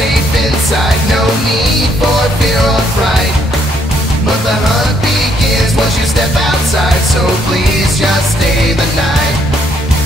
safe inside, no need for fear or fright. But the hunt begins once you step outside, so please just stay the night.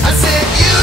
I said you.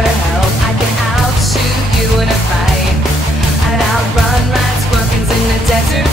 I can outshoot you in a fight. And I'll run my squawkins in the desert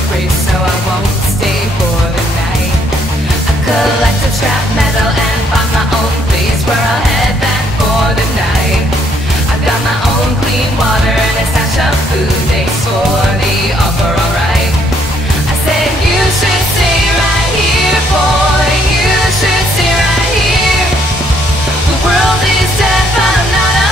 So I won't stay for the night.